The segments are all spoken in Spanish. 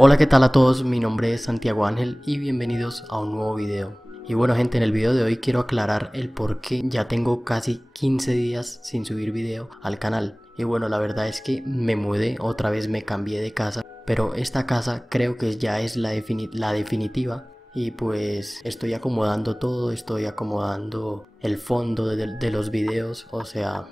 Hola qué tal a todos, mi nombre es Santiago Ángel y bienvenidos a un nuevo video. Y bueno gente, en el video de hoy quiero aclarar el por qué ya tengo casi 15 días sin subir video al canal. Y bueno, la verdad es que me mudé, otra vez me cambié de casa, pero esta casa creo que ya es la, la definitiva y pues estoy acomodando todo, estoy acomodando el fondo de, de, los videos, o sea,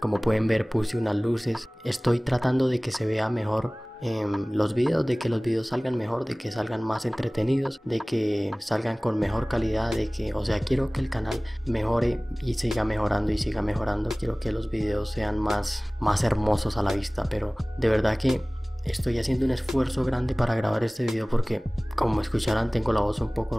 como pueden ver puse unas luces, estoy tratando de que se vea mejor los videos, de que los videos salgan mejor, de que salgan más entretenidos, de que salgan con mejor calidad, de que, o sea, quiero que el canal mejore y siga mejorando y siga mejorando, quiero que los videos sean más, más hermosos a la vista, pero de verdad que estoy haciendo un esfuerzo grande para grabar este video porque como escucharán tengo la voz un poco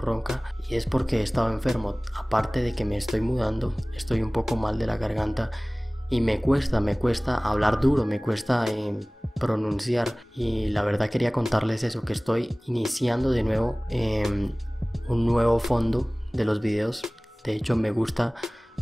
ronca y es porque he estado enfermo. Aparte de que me estoy mudando estoy un poco mal de la garganta y me cuesta me cuesta hablar duro me cuesta eh, pronunciar. Y la verdad quería contarles eso que estoy iniciando de nuevo em, un nuevo fondo de los videos. De hecho me gusta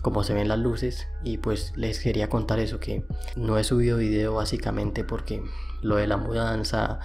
como se ven las luces y pues les quería contar eso que no he subido video básicamente porque lo de la mudanza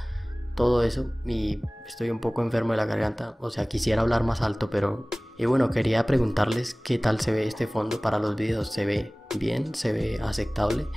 todo eso y estoy un poco enfermo de la garganta. O sea quisiera hablar más alto pero y bueno quería preguntarles qué tal se ve este fondo para los videos. Se ve bien se ve aceptable.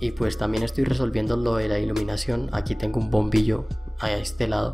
Y pues también estoy resolviendo lo de la iluminación. Aquí tengo un bombillo a este lado.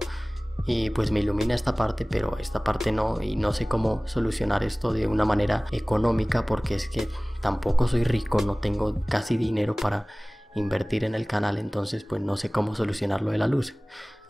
Y pues me ilumina esta parte pero esta parte no. Y no sé cómo solucionar esto de una manera económica porque es que tampoco soy rico no tengo casi dinero para invertir en el canal. Entonces pues no sé cómo solucionar lo de la luz.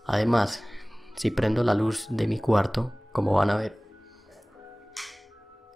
Además si prendo la luz de mi cuarto como van a ver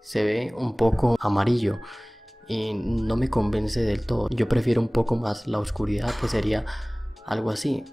se ve un poco amarillo y no me convence del todo. Yo prefiero un poco más la oscuridad, que sería algo así.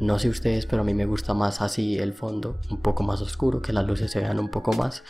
No sé ustedes, pero a mí me gusta más así el fondo, un poco más oscuro, que las luces se vean un poco más.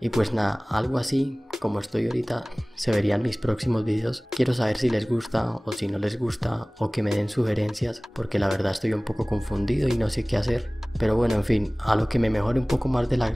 Y pues nada, algo así como estoy ahorita se verían mis próximos vídeos. Quiero saber si les gusta o si no les gusta o que me den sugerencias porque la verdad estoy un poco confundido y no sé qué hacer. Pero bueno, en fin, a lo que me mejore un poco más de la...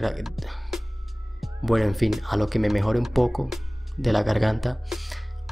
Bueno, en fin, a lo que me mejore un poco de la garganta.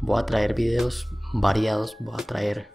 Voy a traer videos variados, voy a traer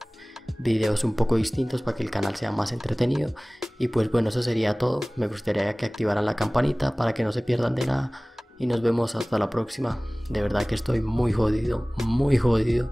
videos un poco distintos para que el canal sea más entretenido. Y pues bueno, eso sería todo. Me gustaría que activaran la campanita para que no se pierdan de nada. Y nos vemos hasta la próxima. De verdad que estoy muy jodido, muy jodido.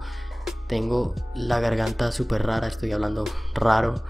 Tengo la garganta súper rara, estoy hablando raro.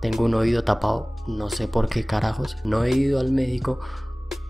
Tengo un oído tapado, no sé por qué carajos. No he ido al médico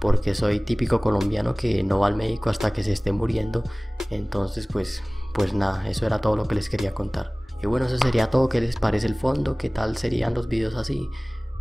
porque soy típico colombiano que no va al médico hasta que se esté muriendo. Entonces, pues, pues nada, eso era todo lo que les quería contar. Y bueno, eso sería todo. ¿Qué les parece el fondo? ¿Qué tal serían los videos así?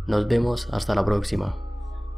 Nos vemos hasta la próxima.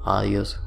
Adiós.